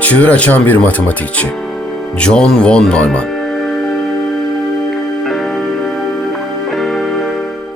Çığır açan bir matematikçi. John von Neumann.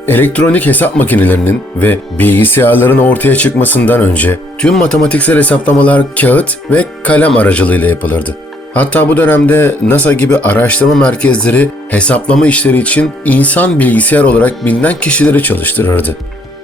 Elektronik hesap makinelerinin ve bilgisayarların ortaya çıkmasından önce tüm matematiksel hesaplamalar kağıt ve kalem aracılığıyla yapılırdı. Hatta bu dönemde NASA gibi araştırma merkezleri hesaplama işleri için insan bilgisayar olarak bilinen kişileri çalıştırırdı.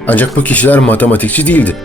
Ancak bu kişiler matematikçi değildi.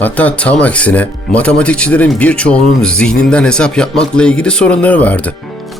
Hatta tam aksine matematikçilerin birçoğunun zihninden hesap yapmakla ilgili sorunları vardı.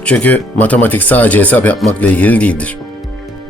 Çünkü matematik sadece hesap yapmakla ilgili değildir.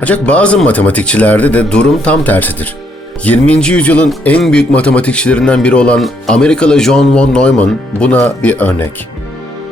Ancak bazı matematikçilerde de durum tam tersidir. 20. yüzyılın en büyük matematikçilerinden biri olan Amerikalı John von Neumann buna bir örnek.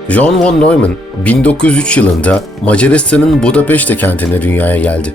John von Neumann 1903 yılında Macaristan'ın Budapeşte kentine dünyaya geldi.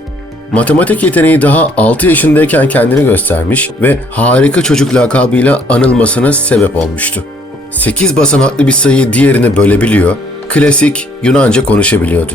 Matematik yeteneği daha 6 yaşındayken kendini göstermiş ve harika çocuk lakabıyla anılmasına sebep olmuştu. 8 basamaklı bir sayıyı diğerine bölebiliyor, klasik Yunanca konuşabiliyordu.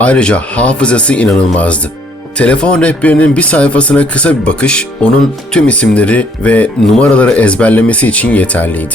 Ayrıca hafızası inanılmazdı. Telefon rehberinin bir sayfasına kısa bir bakış onun tüm isimleri ve numaraları ezberlemesi için yeterliydi.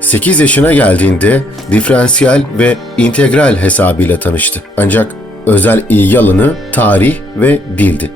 8 yaşına geldiğinde diferansiyel ve integral hesabıyla tanıştı. Ancak özel ilgi alanı tarih ve dildi.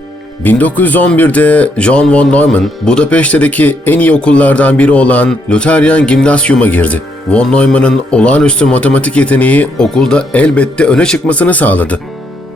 1911'de John von Neumann, Budapeşte'deki en iyi okullardan biri olan Luteryan Gimnasyum'a girdi. Von Neumann'ın olağanüstü matematik yeteneği okulda elbette öne çıkmasını sağladı.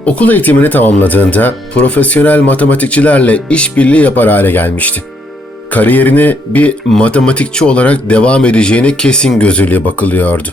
Okul eğitimini tamamladığında profesyonel matematikçilerle işbirliği yapar hale gelmişti. Kariyerine bir matematikçi olarak devam edeceğine kesin gözüyle bakılıyordu.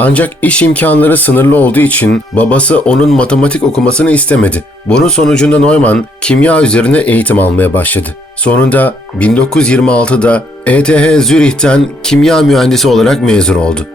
Ancak iş imkanları sınırlı olduğu için babası onun matematik okumasını istemedi. Bunun sonucunda Neumann kimya üzerine eğitim almaya başladı. Sonunda 1926'da ETH Zürih'ten kimya mühendisi olarak mezun oldu.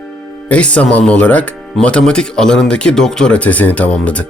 Eş zamanlı olarak matematik alanındaki doktora tezini tamamladı.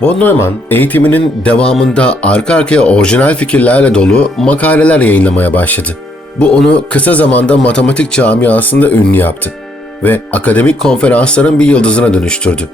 Von Neumann eğitiminin devamında arka arkaya orijinal fikirlerle dolu makaleler yayınlamaya başladı. Bu onu kısa zamanda matematik camiasında ünlü yaptı ve akademik konferansların bir yıldızına dönüştürdü.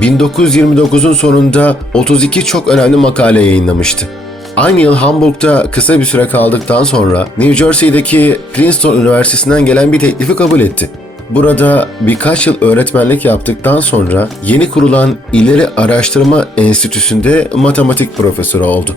1929'un sonunda 32 çok önemli makale yayınlamıştı. Aynı yıl Hamburg'da kısa bir süre kaldıktan sonra New Jersey'deki Princeton Üniversitesi'nden gelen bir teklifi kabul etti. Burada birkaç yıl öğretmenlik yaptıktan sonra yeni kurulan İleri Araştırma Enstitüsü'nde matematik profesörü oldu.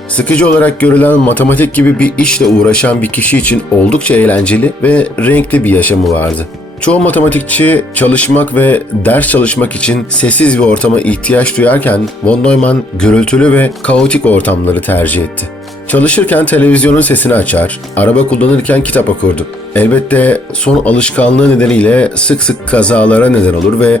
Sıkıcı olarak görülen matematik gibi bir işle uğraşan bir kişi için oldukça eğlenceli ve renkli bir yaşamı vardı. Çoğu matematikçi çalışmak ve ders çalışmak için sessiz bir ortama ihtiyaç duyarken von Neumann gürültülü ve kaotik ortamları tercih etti. Çalışırken televizyonun sesini açar, araba kullanırken kitap okurdu. Elbette son alışkanlığı nedeniyle sık sık kazalara neden olur ve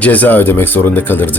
ceza ödemek zorunda kalırdı.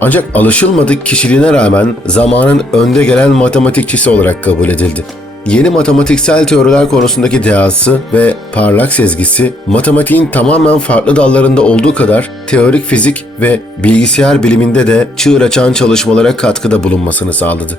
Ancak alışılmadık kişiliğine rağmen zamanın önde gelen matematikçisi olarak kabul edildi. Yeni matematiksel teoriler konusundaki dehası ve parlak sezgisi, matematiğin tamamen farklı dallarında olduğu kadar teorik fizik ve bilgisayar biliminde de çığır açan çalışmalara katkıda bulunmasını sağladı.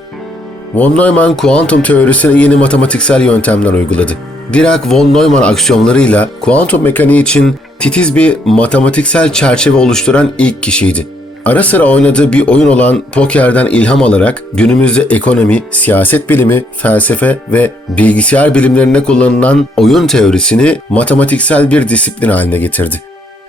Von Neumann kuantum teorisine yeni matematiksel yöntemler uyguladı. Dirac-von Neumann aksiyonlarıyla kuantum mekaniği için titiz bir matematiksel çerçeve oluşturan ilk kişiydi. Ara sıra oynadığı bir oyun olan pokerden ilham alarak günümüzde ekonomi, siyaset bilimi, felsefe ve bilgisayar bilimlerine kullanılan oyun teorisini matematiksel bir disiplin haline getirdi.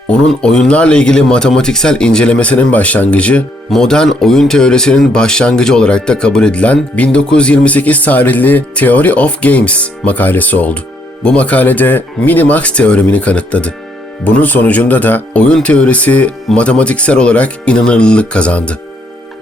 Onun oyunlarla ilgili matematiksel incelemesinin başlangıcı, modern oyun teorisinin başlangıcı olarak da kabul edilen 1928 tarihli Theory of Games makalesi oldu. Bu makalede minimax teoremini kanıtladı. Bunun sonucunda da oyun teorisi matematiksel olarak inanırlılık kazandı.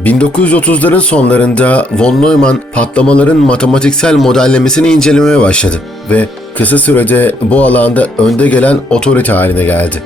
1930'ların sonlarında von Neumann patlamaların matematiksel modellemesini incelemeye başladı ve kısa sürede bu alanda önde gelen otorite haline geldi.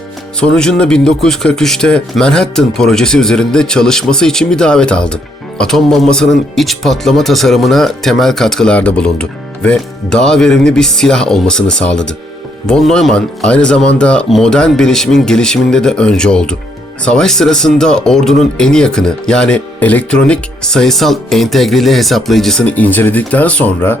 Sonucunda 1943'te Manhattan projesi üzerinde çalışması için bir davet aldı. Atom bombasının iç patlama tasarımına temel katkılarda bulundu ve daha verimli bir silah olmasını sağladı. Von Neumann aynı zamanda modern bilişimin gelişiminde de öncü oldu. Savaş sırasında ordunun en yakını yani elektronik sayısal entegreli hesaplayıcısını inceledikten sonra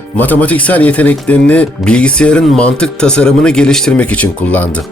matematiksel yeteneklerini bilgisayarın mantık tasarımını geliştirmek için kullandı.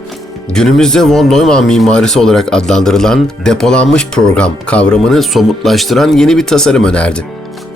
Günümüzde von Neumann mimarisi olarak adlandırılan depolanmış program kavramını somutlaştıran yeni bir tasarım önerdi.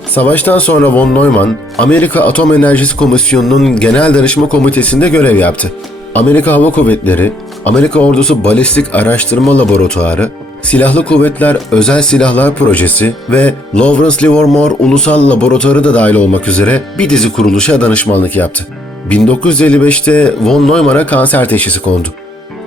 Savaştan sonra von Neumann, Amerika Atom Enerjisi Komisyonu'nun Genel Danışma Komitesi'nde görev yaptı. Amerika Hava Kuvvetleri, Amerika Ordusu Balistik Araştırma Laboratuvarı, Silahlı Kuvvetler Özel Silahlar Projesi ve Lawrence Livermore Ulusal Laboratuvarı da dahil olmak üzere bir dizi kuruluşa danışmanlık yaptı. 1955'te von Neumann'a kanser teşhisi kondu.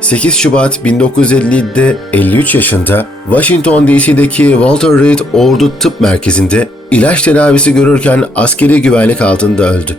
8 Şubat 1957'de 53 yaşında Washington DC'deki Walter Reed Ordu Tıp Merkezi'nde ilaç tedavisi görürken askeri güvenlik altında öldü.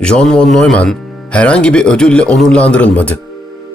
John von Neumann herhangi bir ödülle onurlandırılmadı.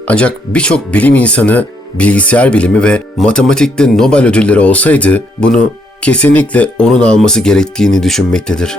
Ancak birçok bilim insanı bilgisayar bilimi ve matematikte Nobel ödülleri olsaydı bunu kesinlikle onun alması gerektiğini düşünmektedir.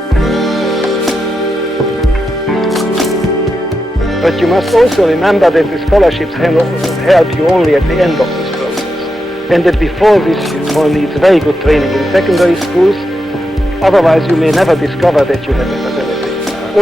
But you must also remember that the scholarships hel- help you only at the end of this process. And that before this, one needs very good training in secondary schools. Otherwise, you may never discover that you have that ability.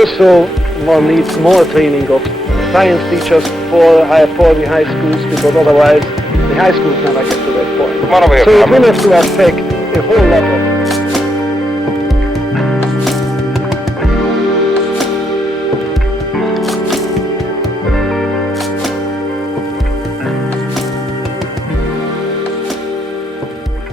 Also, one needs more training of science teachers for, for the high schools because otherwise the high schools never get to that point. Come on over here, so it will have to affect a whole lot of